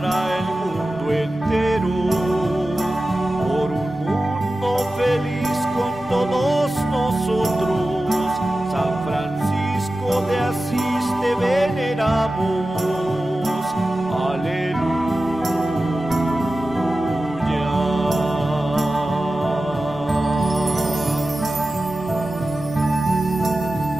para el mundo entero.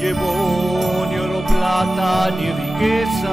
llevó ni oro, plata, ni riquezas,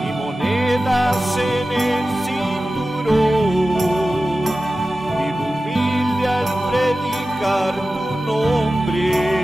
ni monedas en el cinturón. ni humilde al predicar tu nombre.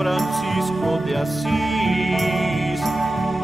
Francisco, de Asís,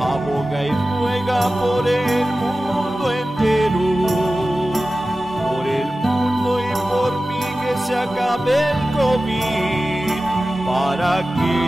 aboga y ruega por el mundo entero, por el mundo y por mí que se acabe el COVID, para que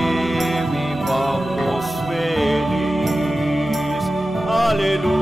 vivamos feliz. Aleluya,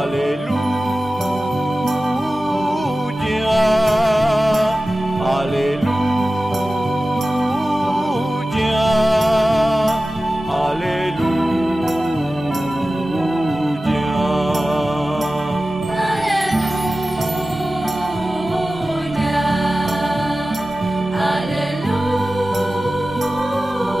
aleluya.